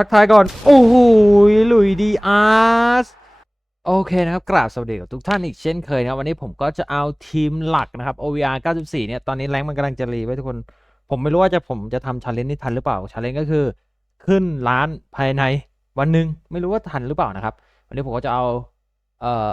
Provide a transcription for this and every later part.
ทักทายก่อน โอ้โหลุยดีอาร์สโอเคนะครับ กราบสวัสดีกับทุกท่านอีกเช่นเคยนะครับวันนี้ผมก็จะเอาทีมหลักนะครับ OVR 94 เนี่ย ตอนนี้แรงมันกำลังจะรีไว้ทุกคน ผมไม่รู้ว่าจะผมจะทำชาเลนจ์นี้ทันหรือเปล่าชาเลนจ์ก็คือ ขึ้นล้านภายในวันหนึ่งไม่รู้ว่าทันหรือเปล่านะครับ วันนี้ผมก็จะเอา เอ่อ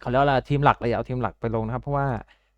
เขาเรียกว่าทีมหลักเลยเอาทีมหลักไปลงนะครับ เพราะว่า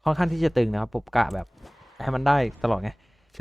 ค่อนข้างที่จะตึงนะครับผมกะแบบให้มันได้ตลอดไง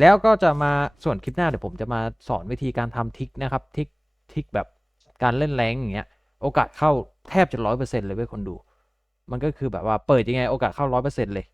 แล้วก็จะมาส่วนคลิปหน้าเดี๋ยวผมจะมาสอนวิธีการทำทิกนะครับทิกทิกแบบการเล่นแรงอย่างเงี้ยโอกาสเข้าแทบจะร้อยเปอร์เซ็นต์เลยเว้ยคนดู มันก็คือแบบว่าเปิดยังไงโอกาสเข้าร้อยเปอร์เซ็นต์เลย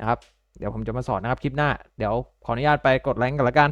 นะครับเดี๋ยวผมจะมาสอนนะครับคลิปหน้าเดี๋ยวขออนุญาตไปกดแรงกันละกัน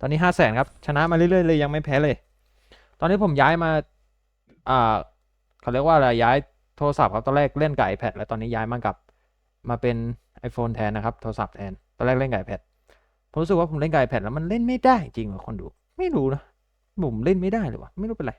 ตอนนี้ห้าแสนครับชนะมาเรื่อยๆเลยยังไม่แพ้เลย ตอนนี้ผมย้ายมาอ่าเขาเรียกว่าอะไรย้ายโทรศัพท์ครับตอนแรกเล่นกับ iPad แล้วตอนนี้ย้ายมากับมาเป็น iPhone แทนนะครับโทรศัพท์แทนตอนแรกเล่นกับ iPad ผมรู้สึกว่าผมเล่นกับ iPad แล้วมันเล่นไม่ได้จริงเหรอคนดู ไม่รู้นะผมเล่นไม่ได้เลยวะไม่รู้เป็นไร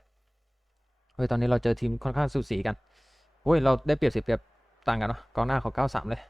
เฮ้ยตอนนี้เราเจอทีมค่อนข้างสูสีกันโอ้ยเราได้เปรียบเสียเปรียบต่างกันเนาะกองหน้าเขาเก้าสามเลย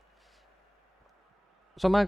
ส่วนมาก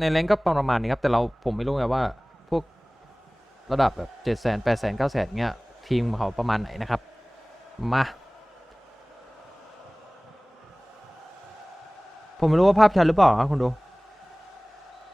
ในแรงก็ประมาณนี้ครับ แต่เราผมไม่รู้ไงว่าพวกระดับแบบเจ็ดแสนแปดแสนเก้าแสนเงี้ยทีมเขาประมาณไหนนะครับ มาผมไม่รู้ว่าภาพชัดหรือเปล่าครับคุณดู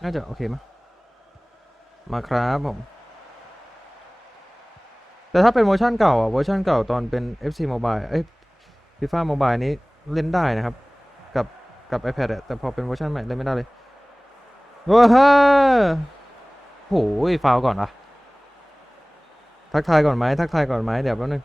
น่าจะโอเคมั้ย มาครับผม แต่ถ้าเป็นเวอร์ชันเก่าอะเวอร์ชันเก่าตอนเป็น FC Mobile เอ้ย FIFA Mobile นี้เล่นได้นะครับ กับกับ iPad อะแต่พอเป็นเวอร์ชันใหม่เล่นไม่ได้เลยว้าฮ่าโหยฟาวก่อนวะทักทายก่อนไหมทักทายก่อนไหมเดี๋ยวแป๊บนึง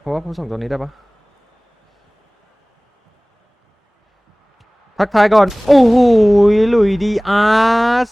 เพราะว่าผมส่งตัวนี้ได้ปะทักทายก่อน โอ้โหหลุยดีอาร์ส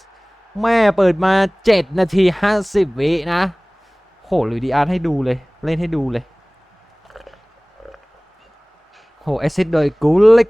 แม่เปิดมา 7 นาที 50 วินะโหหลุยดีอาร์ให้ดูเลย เล่นให้ดูเลยโหแอซิดโดยกูลิก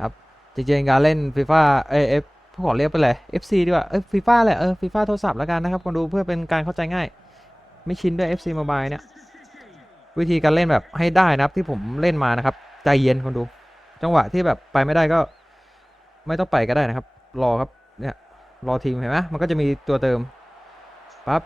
ครับจริงๆการเล่นฟีฟ่าเอฟขอเรียกไปเลย FC ดีกว่า เอ้ยฟีฟ่าแหละ เออฟีฟ่าโทรศัพท์แล้วกันนะครับคนดูเพื่อเป็นการเข้าใจง่าย ไม่ชินด้วย FC Mobile เนี่ย วิธีการเล่นแบบให้ได้นะครับที่ผมเล่นมานะครับ ใจเย็นคนดู จังหวะที่แบบไปไม่ได้ก็ ไม่ต้องไปก็ได้นะครับ รอครับเนี่ย รอทีมเห็นไหมมันก็จะมีตัวเติมปั๊บ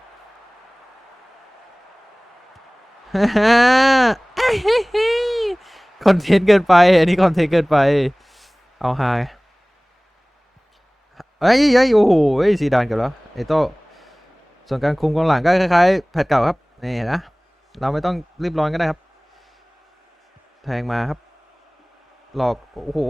คอนเทนต์เกินไป อันนี้คอนเทนต์เกินไป เอาไฮเอ้ยเอ้ยโอ้โหเอ้ยซีดานเกับแล้วไอโต้ส่วนการคุมกองหลังก็คล้ายๆแพทเก่าครับนี่เห็นนะเราไม่ต้องรีบร้อนก็ได้ครับ แทงมาครับ หลอก โอ้โห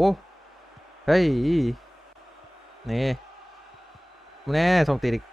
เฮ้ย นี่ แน่ส่งติดอีก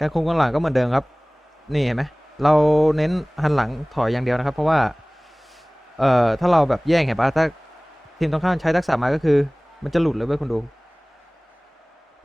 การคุมกองหลังก็เหมือนเดิมครับ นี่เห็นไหมเราเน้นหันหลังถอยอย่างเดียวนะครับ เพราะว่า เอ่อถ้าเราแบบแย่งเห็นปะถ้าทีมตรงข้ามใช้ทักษะมาก็คือ มันจะหลุดเลยเว้ยคุณดู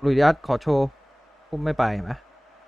ลุยดิอัสขอโชว์พุ่มไม่ไปไหม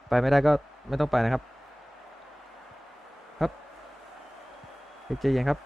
ไปไม่ได้ก็ไม่ต้องไปนะครับ ครับใจเย็นครับ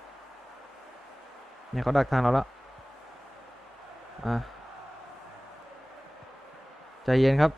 เนี่ยเขาดักทางเราแล้วอะ ใจเย็นครับ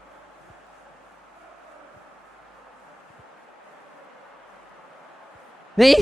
นี่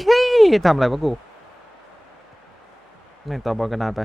ทำอะไรวะกูแม่งต่อบอลกันนานไป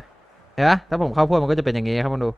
เห็นไหมถ้าผมเข้าพวกมันก็จะเป็นอย่างงี้ครับมาดู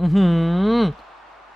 อือหือ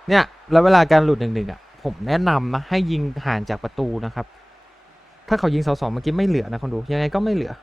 เนี่ย แล้วเวลาการหลุดหนึ่งหนึ่งอะ ผมแนะนำนะ ให้ยิงห่างจากประตูนะครับ ถ้าเขายิงเสาสองเมื่อกี้ไม่เหลือนะคนดู ยังไงก็ไม่เหลือ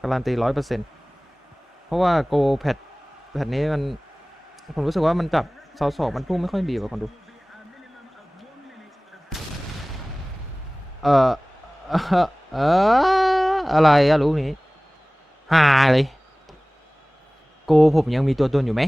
การันตีร้อยเปอร์เซ็นต์เพราะว่าโกแพด แพดนี้มัน ผมรู้สึกว่ามันจับเสาสองมันพุ่งไม่ค่อยดีกว่าคนดู เออเอ่อเอออะไรอะลูกนี้หาเลยโกผมยังมีตัวตนอยู่ไหม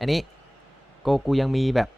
อันนี้โกกูยังมีแบบ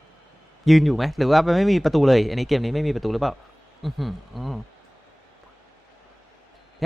ยืนอยู่ไหมหรือว่ามันไม่มีประตูเลย อันนี้เกมนี้ไม่มีประตูหรือเปล่าอือหือ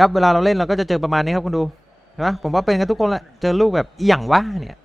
ครับเวลาเราเล่นเราก็จะเจอประมาณนี้ครับคุณดูเห็นปะผมว่าเป็นกันทุกคนแหละเจอลูกแบบอีหยังวะเนี่ย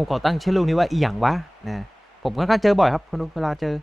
ผมขอตั้งชื่อลูกนี้ว่าอีหยังวะนะผมค่อนข้างเจอบ่อยครับคุณดูเวลาเจอ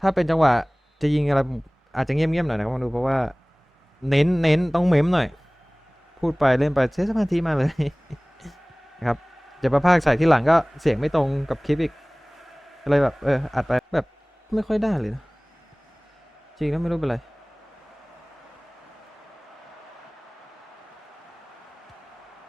ถ้าเป็นจังหวะจะยิงอะไรอาจจะเงียบๆหน่อยนะครับมาดูเพราะว่า เน้นเน้นต้องเม้มหน่อย พูดไปเล่นไปเสียสมาธิมาเลยนะครับจะประพากใส่ที่หลังก็เสียงไม่ตรงกับคลิปอีกก็เลยแบบเอออัดไปแบบไม่ค่อยได้เลยนะจริงแล้วไม่รู้เป็นไร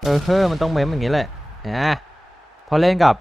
เออเฮ้อมันต้องเมมอย่างนี้แหละนะพอเล่นกับ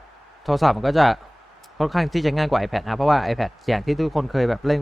โทรศัพท์มันก็จะค่อนข้างที่จะง่ายกว่า iPad นะเพราะว่า iPad อย่างที่ทุกคนเคยแบบเล่น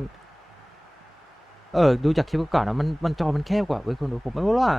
เออดูจากคลิปก่อนนะมันมันจอมันแคบกว่าเว้ยคุณดูผมไม่รู้ว่า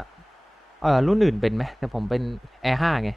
เออรุ่นอื่นเป็นไหมแต่ผมเป็น Air 5ไง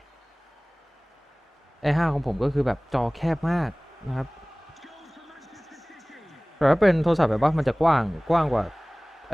Air 5ของผมก็คือแบบจอแคบมากนะครับแต่ถ้าเป็นโทรศัพท์แบบว่ามันจะกว้างกว้างกว่า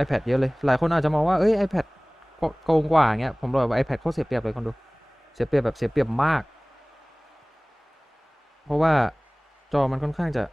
iPad เยอะเลย หลายคนอาจจะมองว่าเอ้ย iPad โกงกว่าเงี้ยผมบอกว่า iPad โคตรเสียเปรียบเลยคนดู เสียเปรียบแบบเสียเปรียบมาก เพราะว่าจอมันค่อนข้างจะ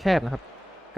แคบนะครับ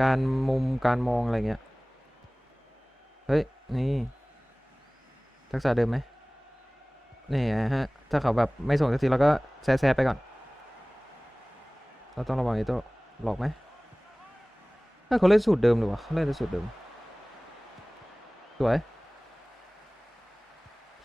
การมุมการมองอะไรเงี้ย เฮ้ย นี่ ทักษะเดิมไหมนี่ฮะ ถ้าเขาแบบไม่ส่งสักทีเราก็แซะๆไปก่อน เราต้องระวังไอ้ตัวหลอกไหมเฮ้ยเขาเล่นสูตรเดิมหรือวะเขาเล่นสูตรเดิม สวย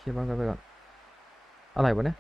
ลียร์บ้างกันไปก่อน อะไรวะเนี่ย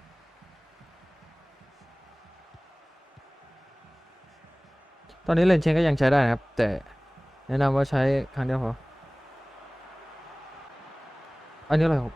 ตอนนี้เลนเชนก็ยังใช้ได้นะครับ แต่แนะนำว่าใช้ครั้งเดียวพออันนี้อะไรครับ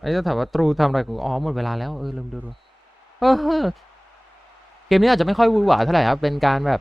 อันนี้จะถามว่าตรูทำอะไรกูอ๋อหมดเวลาแล้วเออลืมดูดูเออเกมนี้อาจจะไม่ค่อยวือหวายเท่าไหร่ครับเป็นการแบบ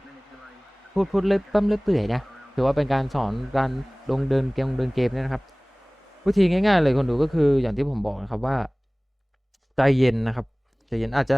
พูดพูดเล่อยปั้มเล่อยเปื่อยนะถือว่าเป็นการสอนการลงเดินเกมเดินเกมเนี่ยนะครับ วิธีง่าย ๆ เลยคนดูก็คืออย่างที่ผมบอกนะครับว่า ใจเย็นนะครับใจเย็นอาจจะ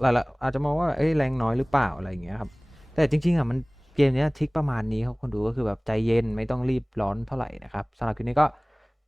หลายๆอาจจะมองว่าเอ้ยแรงน้อยหรือเปล่าอะไรอย่างเงี้ยครับ แต่จริงๆอะมันเกมเนี้ยทริกประมาณนี้ครับคนดูก็คือแบบใจเย็นไม่ต้องรีบร้อนเท่าไหร่นะครับสำหรับคลิปนี้ก็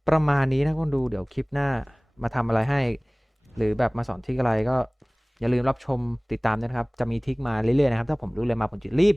ประมาณนี้นะคนดูเดี๋ยวคลิปหน้ามาทำอะไรให้ หรือแบบมาสอนทิกอะไรก็อย่าลืมรับชมติดตามนะครับ จะมีทิกมาเรื่อยๆนะครับ ถ้าผมรู้เลยมาผมจะรีบ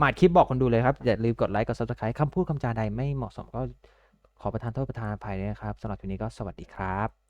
มาดคลิปบอกคนดูเลยครับอย่าลืมกดไลค์กด subscribe คำพูดคำจาใดไม่เหมาะสมก็ ขอประทานโทษประทานอภัยด้วยนะครับสำหรับวันนี้ก็สวัสดีครับ